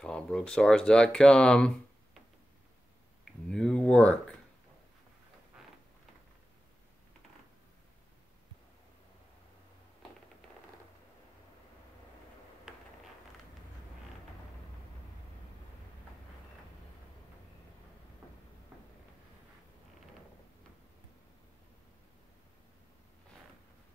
TomBrooksArts.com.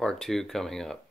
Part two coming up.